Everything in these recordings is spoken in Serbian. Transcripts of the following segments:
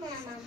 Nemam.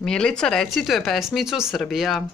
Milica recituje pesmicu Srbija.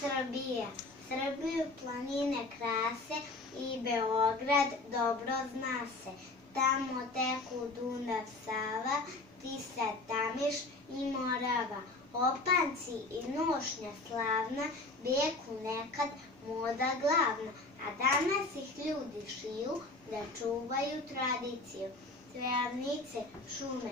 Srbija. Srbiju planine krase i Beograd dobro zna se. Tamo teku Dunav, Sava, Tisa, Tamiš i Morava. Opanci i nošnja slavna, bijeku nekad moda glavna, a danas ih ljudi šiju da čuvaju tradiciju. Travnice, šume,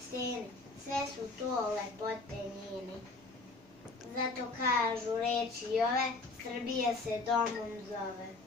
stene, sve su to lepote njene. Zato kažu reči ove, Srbija se domom zove.